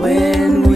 when